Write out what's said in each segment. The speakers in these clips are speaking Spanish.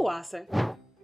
tú?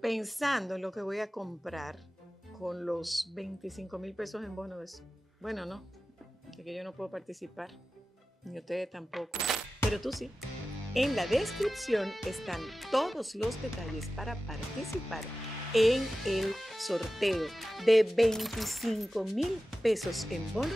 Pensando en lo que voy a comprar con los 25 mil pesos en bono de. Bueno, no, es que yo no puedo participar, ni ustedes tampoco, pero tú sí. En la descripción están todos los detalles para participar en el sorteo de 25 mil pesos en bono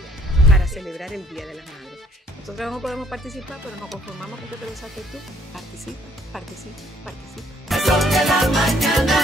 para celebrar el Día de las Madres. Nosotros no podemos participar, pero nos conformamos con que te lo saques tú. Participa, participa, participa. El sol de la mañana,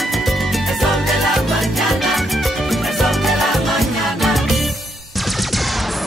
el sol de la mañana, el sol de la mañana.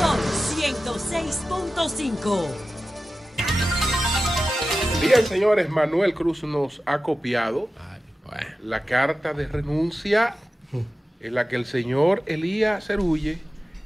Son 106.5. Bien, señores, Manuel Cruz nos ha copiado la carta de renuncia en la que el señor Elías Cerulle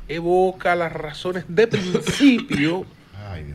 evoca las razones de principio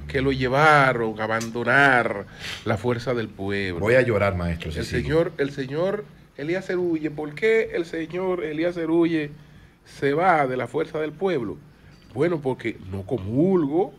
que lo llevaron a abandonar la fuerza del pueblo. Voy a llorar, maestro. si El sigo. señor, el señor Elías Cerulle, ¿por qué el señor Elías Cerulle se va de la fuerza del pueblo? Bueno, porque no comulgo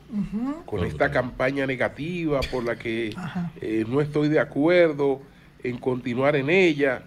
con esta campaña negativa por la que eh, no estoy de acuerdo en continuar en ella.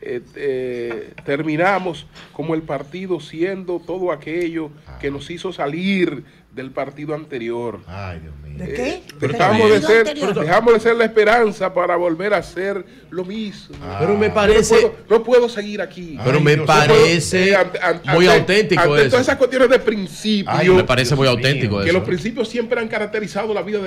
Eh, eh, terminamos como el partido siendo todo aquello que nos hizo salir del partido anterior. Ay, Dios mío. ¿De qué? Eh, Dejamos de, ¿Del ser, dejamos de ser la esperanza para volver a ser lo mismo. Pero me parece- No puedo, no puedo seguir aquí. Pero me Dios. parece Eh, ante- ante- muy ante- auténtico ante eso. todas esas cuestiones de principio. Ay, me parece muy auténtico mío. que eso. los principios siempre han caracterizado la vida de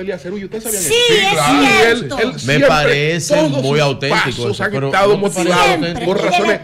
Elías Cerulle. ¿Ustedes sabían Sí, eso? es claro. cierto. Él- él Me siempre, parece muy auténtico eso, han estado motivados por razones,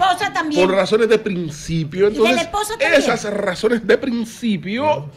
por razones de principio. Entonces, esas razones de principio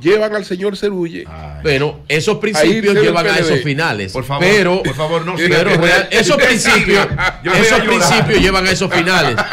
llevan al señor Cerulle. Ay. Pero esos principios llevan a esos finales. Por favor, pero, por favor, no pero real- esos principios, esos principios llevan a esos finales.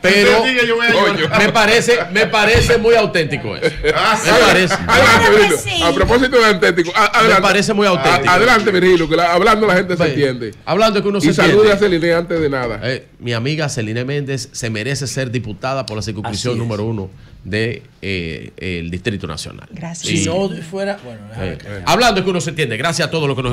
Pero yo voy a me parece, me parece muy auténtico eso. Ah, Me parece. Adelante, sí. A propósito de auténtico. adelante. parece muy auténtico. Adelante, Virgilio, que la- hablando la gente se entiende. Hablando que uno se Y salude entiende. a Celine antes de nada. Eh, mi amiga Celine Méndez se merece ser diputada por la circunscripción es. número uno del de, eh, el Distrito Nacional. Gracias. Si no fuera. Bueno, Eh, hablando que uno se entiende, gracias a todos los que nos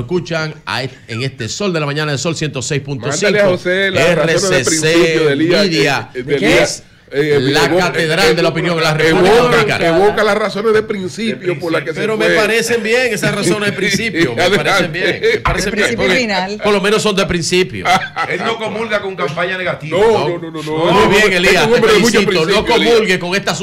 escuchan a e- en este Sol de la Mañana del Sol 106.5. Mándale a José las razones de Media, eh, de es eh, la evoca- catedral de la opinión de la República evoca, Dominicana. evoca las razones de principio por las que Pero se me fue. parecen bien esas razones de principio. Me parecen bien. Me parecen De bien, principio porque final. Por lo menos son de principio. Él no comulga con campaña negativa. No, no, no, no. no. Muy bien, Elías. un Te hombre de mucho felicito. No comulgue con esta Elías es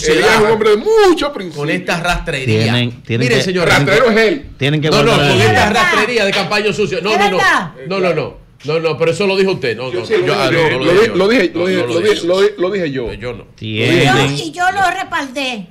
suciedad. un hombre de mucho principio. Con esta rastrería. Tienen- tienen Mire, que- señor. Rastrero es él. Tienen que No, no, con esta rastrería de campaño sucio. No, ¿Es no, no. No, no, no. No, no, pero eso lo dijo usted. No, Yo no. sí, lo Yo- ah, dije no, Lo dije lo dije- No, lo dije- no lo dije dije- lo dije- lo dije yo. Yo no. Y yo, y yo lo respaldé.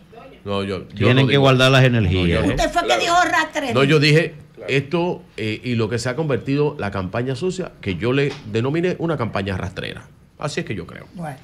No, yo. yo tienen no que digo. guardar las No, energías. yo no. Usted fue que dijo rastrero. No, yo dije esto eh, y lo que se ha convertido la campaña sucia, que yo le denominé una campaña rastrera. Así es que yo creo. Bueno,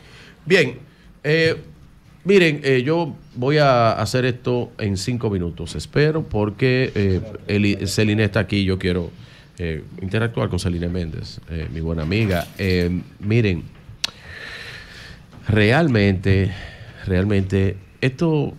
Bien, eh, miren, eh, yo voy a hacer esto en cinco minutos, espero, porque eh, Eli- Celine está aquí, yo quiero eh, interactuar con Celine Méndez, eh, mi buena amiga. Eh, miren, realmente, realmente, esto,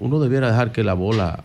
uno debiera dejar que la bola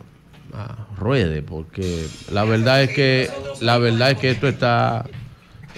ah, ruede, porque la verdad es que, la verdad es que esto está,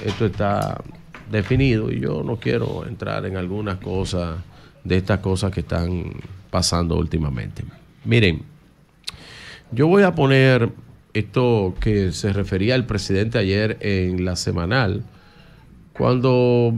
esto está definido y yo no quiero entrar en algunas cosas de estas cosas que están pasando últimamente. Miren, yo voy a poner esto que se refería el presidente ayer en la semanal, cuando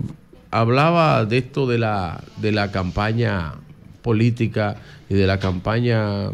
hablaba de esto de la, de la campaña política y de la campaña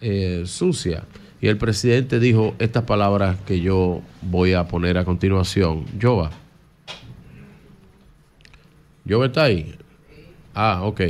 eh, sucia. Y el presidente dijo estas palabras que yo voy a poner a continuación. Jova. Jova está ahí. Ah, ok.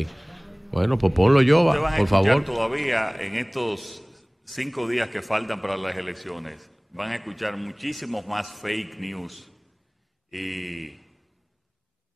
Bueno, pues ponlo Jova, por favor. Todavía en estos cinco días que faltan para las elecciones, van a escuchar muchísimos más fake news y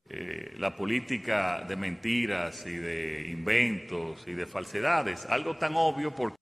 eh, la política de mentiras y de inventos y de falsedades, algo tan obvio porque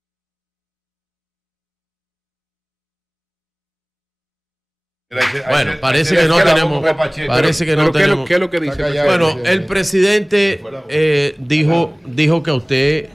Bueno, parece que no tenemos. Parece que no Pero ¿qué es lo- tenemos. qué es lo que dice? Bueno, el presidente eh, dijo, dijo que a usted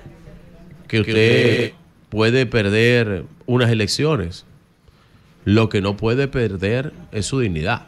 que usted puede perder unas elecciones. Lo que no puede perder es su dignidad.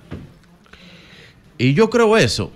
Y yo creo eso.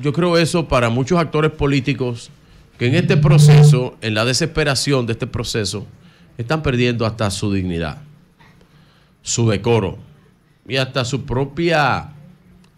Yo creo eso para muchos actores políticos que en este proceso, en la desesperación de este proceso, están perdiendo hasta su dignidad, su decoro y hasta su propia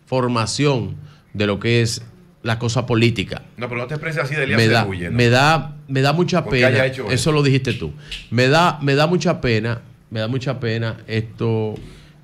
formación de lo que es la cosa política. No, pero no te expreses así de Elías Me da, me da, me da mucha Porque pena. haya hecho Eso. eso. lo dijiste tú. Me da, me da mucha pena, me da mucha pena esto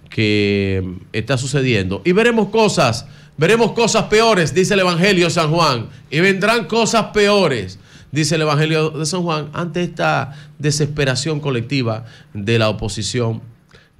que está sucediendo. Y veremos cosas, veremos cosas peores, dice el Evangelio de San Juan. Y vendrán cosas peores, dice el Evangelio de San Juan, ante esta desesperación colectiva de la oposición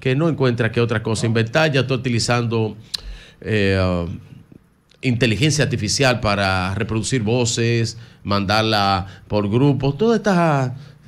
que no encuentra que otra cosa inventar. Ya está utilizando eh, inteligencia artificial para reproducir voces, mandarla por grupos, todo este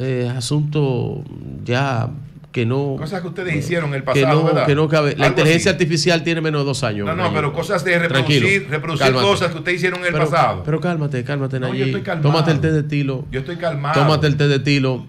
eh, asunto ya que no... Cosas que ustedes hicieron en el que pasado, no, ¿verdad? que no cabe. La inteligencia así. artificial tiene menos de dos años. No, no, Nayib. pero cosas de reproducir, Tranquilo, reproducir cálmate. cosas que ustedes hicieron en el Pero- pasado. Pero cálmate, cálmate, No, yo Nayib. estoy calmado. Tómate el té de tilo. Yo estoy calmado. Tómate el té de tilo.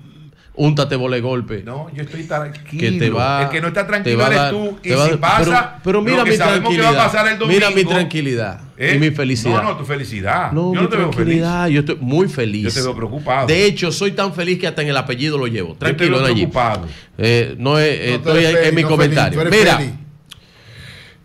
Úntate vole golpe. No, yo estoy tranquilo. que te va el que no está tranquilo eres tú. Y va si pasa, pero, pero mira lo que mi sabemos que tranquilidad va a pasar el domingo. mira mi tranquilidad ¿eh? y mi felicidad No, no, tu felicidad. No, yo no te veo feliz. yo estoy muy feliz Yo te veo preocupado. de hecho soy tan feliz que hasta en el apellido lo llevo tranquilo yo te veo preocupado. Eh, no, eh, No, estoy en, mi no comentario feliz, mira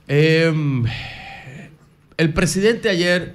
em, el presidente ayer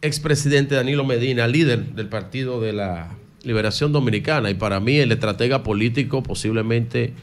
expresidente Danilo Medina líder del partido de la Liberación Dominicana y para mí el estratega político posiblemente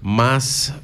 más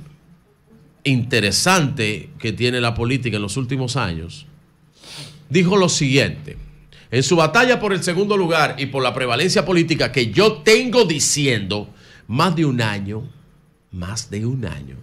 interesante que tiene la política en los últimos años, dijo lo siguiente. En su batalla por el segundo lugar y por la prevalencia política que yo tengo diciendo más de un año, más de un año,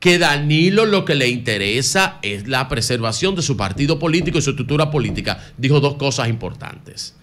que Danilo lo que le interesa es la preservación de su partido político y su estructura política, dijo dos cosas importantes.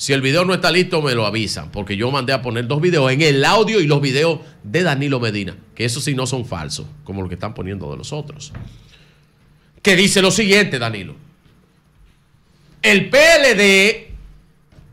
Si el video no está listo, me lo avisan, porque yo mandé a poner dos videos en el audio y los videos de Danilo Medina, que eso sí no son falsos, como los que están poniendo de los otros. Que dice lo siguiente, Danilo. El PLD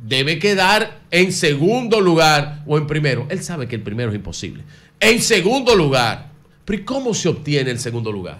debe quedar en segundo lugar o en primero. Él sabe que el primero es imposible. En segundo lugar. Pero ¿y cómo se obtiene el segundo lugar?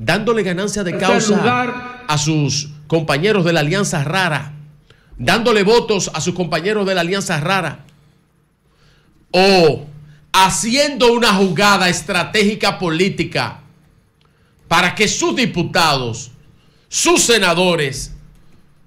Dándole ganancia de causa a sus compañeros de la Alianza Rara. Dándole votos a sus compañeros de la Alianza Rara. O haciendo una jugada estratégica política para que sus diputados, sus senadores,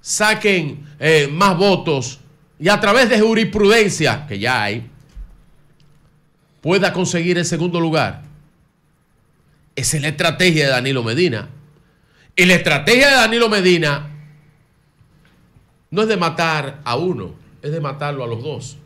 saquen eh, más votos y a través de jurisprudencia, que ya hay, pueda conseguir el segundo lugar. Esa es la estrategia de Danilo Medina. Y la estrategia de Danilo Medina no es de matar a uno, es de matarlo a los dos.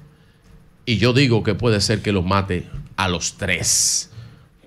Y yo digo que puede ser que los mate a los tres.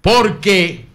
Porque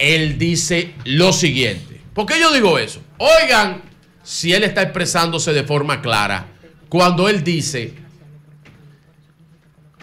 él dice lo siguiente. ¿Por qué yo digo eso? Oigan, si él está expresándose de forma clara, cuando él dice,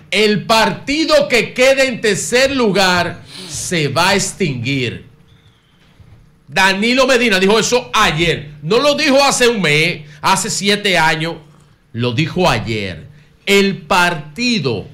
el partido que quede en tercer lugar se va a extinguir. Danilo Medina dijo eso ayer. No lo dijo hace un mes, hace siete años. Lo dijo ayer. El partido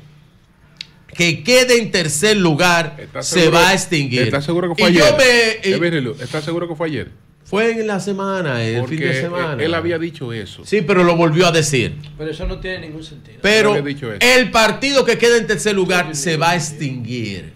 que quede en tercer lugar ¿Estás se seguro- va a extinguir. ¿Estás seguro que fue Y ayer? yo me- y- Eberly, ¿Estás seguro que fue ayer? fue en la semana, el Porque fin de semana. él, había dicho eso. Sí, pero lo volvió a decir. Pero eso no tiene ningún sentido. Pero había dicho eso. el partido que queda en tercer lugar se va a extinguir.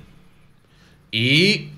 Y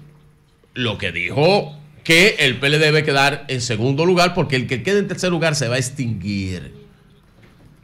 lo que dijo que el PLD debe quedar en segundo lugar porque el que quede en tercer lugar se va a extinguir.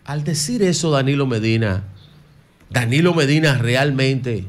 Al decir eso Danilo Medina, Danilo Medina realmente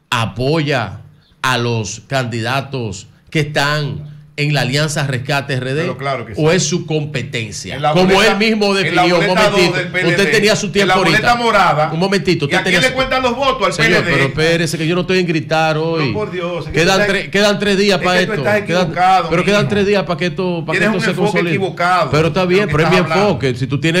apoya a los candidatos que están en la Alianza Rescate RD Pero claro que sí. o es su competencia. En Como boleta- él mismo en definió, un momentito. usted tenía su en tiempo la boleta ahorita. morada. Un momentito. ¿Y Usted a quién le cuentan los votos? Al Señor, PLD. pero espérese que yo no estoy en gritar hoy. No, por Dios, es que quedan, tú tre- quedan tres días es para que tú esto. estás Quedan- equivocado, pero quedan tres días para que esto, para que Tienes esto se un enfoque consolide. equivocado Pero está bien, pero es mi enfoque. Si tú tienes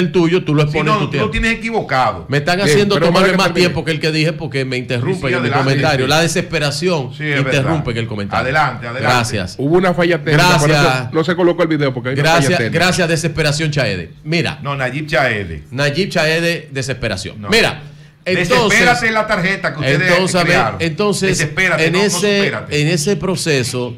el tuyo, tú lo Si expones no, en tu tú lo tiempo. tienes equivocado. Me están haciendo tomarme más tiempo que el que dije porque me interrumpen en mi comentario. La desesperación interrumpe en el comentario. Adelante, adelante. Gracias. Hubo una falla técnica. Gracias. No se colocó el video porque hay una Gracias, técnica. gracias, desesperación Chaede. Mira, No, Nayib Chaede. Nayib Chaede, desesperación. No. Mira, Desespérate en la tarjeta que ustedes entonces, crearon. entonces Desespérate, en, no- ese, en ese proceso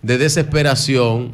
de desesperación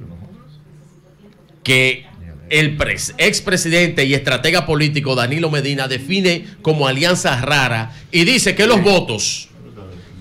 que el pres- expresidente y estratega político Danilo Medina define como alianza rara y dice que los votos,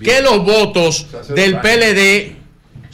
que los votos del PLD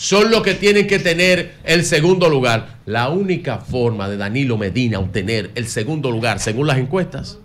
son los que tienen que tener el segundo lugar. La única forma de Danilo Medina obtener el segundo lugar, según las encuestas,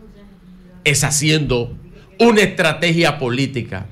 es haciendo una estrategia política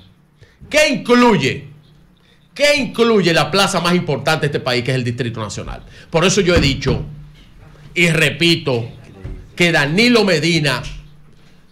que incluye, que incluye la plaza más importante de este país, que es el Distrito Nacional. Por eso yo he dicho y repito que Danilo Medina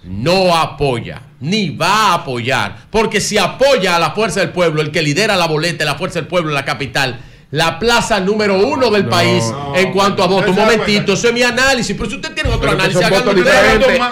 no apoya, ni va a apoyar, porque si apoya a la fuerza del pueblo, el que lidera la boleta la fuerza del pueblo en la capital, la plaza número uno del país en cuanto a votos. Un momentito, eso es mi análisis, pero si usted tiene otro Pero análisis. Pero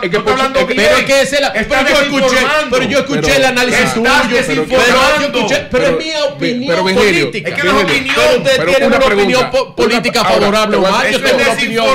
Es que no hablando es que- pero es que es la- pero yo escuché, pero yo escuché Pero- el análisis estás tuyo, pero, yo escuché, pero, Pero- es mi opinión política. es que no es Virgilio, opinión. Usted tiene una una, pregunta, opinión po- política ahora, favorable o mal. Yo tengo una opinión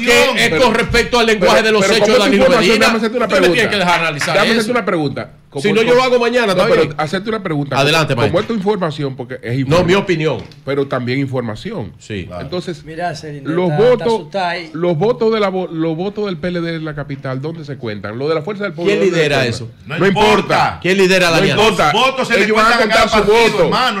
que es con respecto al lenguaje de los hechos de Danilo Medina. Usted me tiene que dejar analizar hacerte una pregunta. Como- Si no, yo lo hago mañana, No, está pero hacerte una pregunta. Adelante, como, es tu información, porque es No, información. mi opinión. Pero también información. Sí. Entonces, Mira, Celina, los está- está votos, ahí. los votos de la los votos del PLD en la capital, ¿dónde se cuentan? Lo de la fuerza del pueblo. ¿Quién ¿dónde se lidera eso? No No, importa. importa. ¿Quién lidera la No alianza? importa. Los votos se le Ellos van a contar su partido, voto. hermano,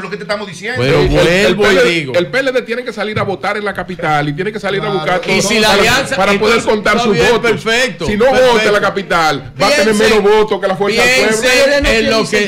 lo que te estamos diciendo. Pero El- el vuelvo y PLD digo. El PLD tiene que salir a votar en la capital y tiene que salir a buscar Y todo si la para, alianza- para poder entonces, contar está sus bien, votos. perfecto, si no vota en la capital, va a tener menos votos que la fuerza del pueblo. No en lo que-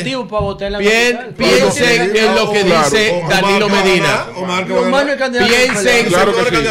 piensen en lo que dice Danilo Medina. Piensen,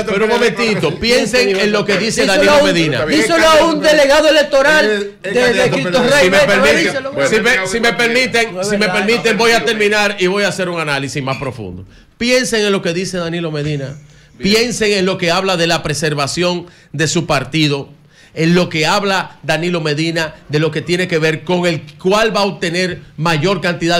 pero un momentito, piensen en lo que dice Danilo Medina. Díselo a un delegado electoral de, Cristo Rey. Si me, permiten, si me- permiten, voy a terminar y voy a hacer un análisis más profundo. Piensen en lo que dice Danilo Medina. Piensen en lo que habla de la preservación de su partido. En lo que habla Danilo Medina de lo que tiene que ver con el cual va a obtener mayor cantidad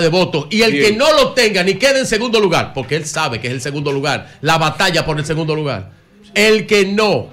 de votos. Y el Bien. que no lo tenga ni quede en segundo lugar, porque él sabe que es el segundo lugar, la batalla por el segundo lugar. El que no,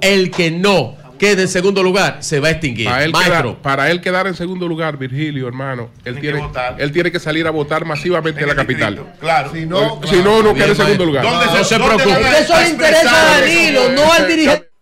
el que no quede en segundo lugar, se va a extinguir. Para él, Maestro. quedar, para él quedar en segundo lugar, Virgilio, hermano, él Tiene él tiene que salir a votar masivamente en, En la capital. Claro. Si no, si no, no queda en segundo lugar. ¿Dónde No se dónde preocupe. eso le interesa a? Danilo, no al dirigente.